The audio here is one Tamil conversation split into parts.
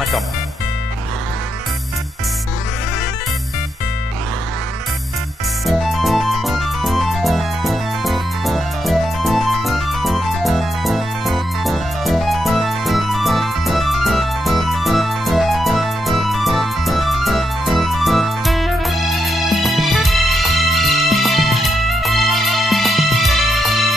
வணக்கம்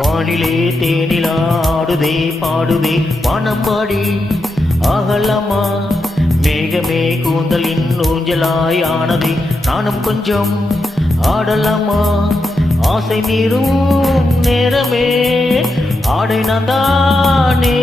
வானிலே தேனிலாடுதே பாடுதே வானம்பாடி ஆகலாமா மேகமே கூந்தலின் ஊஞ்சலாய் ஆனதே நானும் கொஞ்சம் ஆடலாமா? ஆசை மீறும் நேரமே ஆடை நான் தானே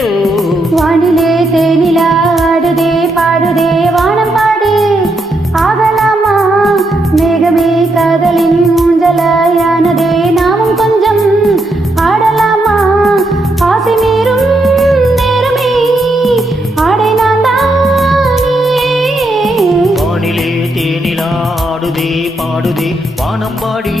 வானம் பாடி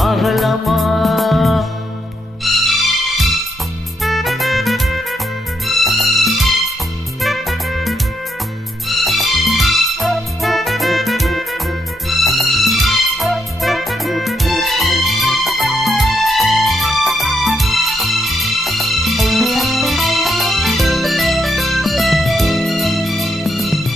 ஆகலாமா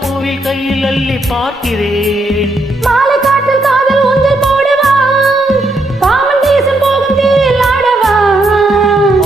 வாசப்பூவில் கையில் அள்ளி பார்க்கிறேன். மாலை காற்றில் காதல் ஊஞ்சல் போடவா காமன் தேசம் போகும் தேரில் ஆடவா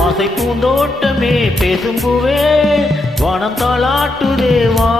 ஆசை பூந்தோட்டமே பேசும் பூவே வானம் தாளாட்டுதேவா.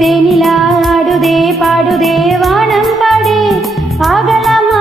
தேனிலா ஆடுதே பாடுதே வானம் பாடு ஆகலாமா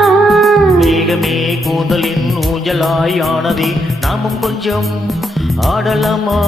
மேகமே கூந்தலின் ஊஞ்சலாய் ஆனதே நாமும் கொஞ்சம் ஆடலாமா?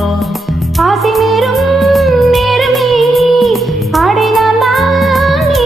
ஆசை நேரமே ஆடை நான் தானே.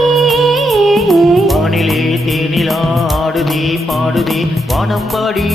வானிலே தேனிலா ஆடுதே பாடுதே வானம் பாடி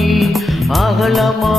ஆகலாமா?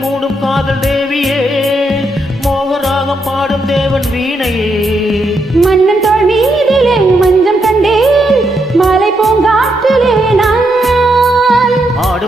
மூடும் காதல் தேவியே. மோகராகம் பாடும் தேவன் வீணையே.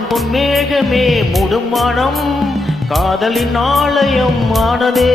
ஆடும் பொன்மேகமே மூடும் வானம் காதலின் ஆலயம் ஆனதே.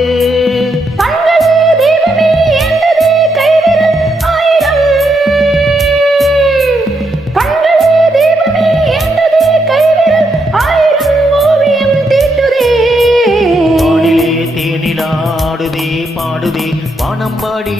தேனிலாடுதே பாடுதே. வானம் பாடி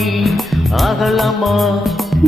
ஆகலாமா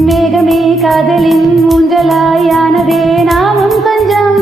மேகமே காதலின் ஊஞ்சலாயானதே நாமும் கொஞ்சம்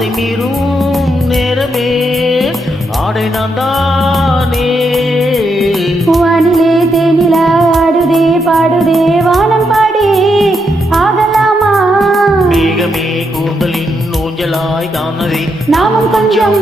ஆசை மீறும் நேரமே. ஆடை நான் தானே. வானிலே தேனிலா ஆடுதே பாடுதே வானம் பாடி ஆகலாமா? மேகமே கூந்தலின் ஊஞ்சலாய் தானதே. நாமும் கொஞ்சம்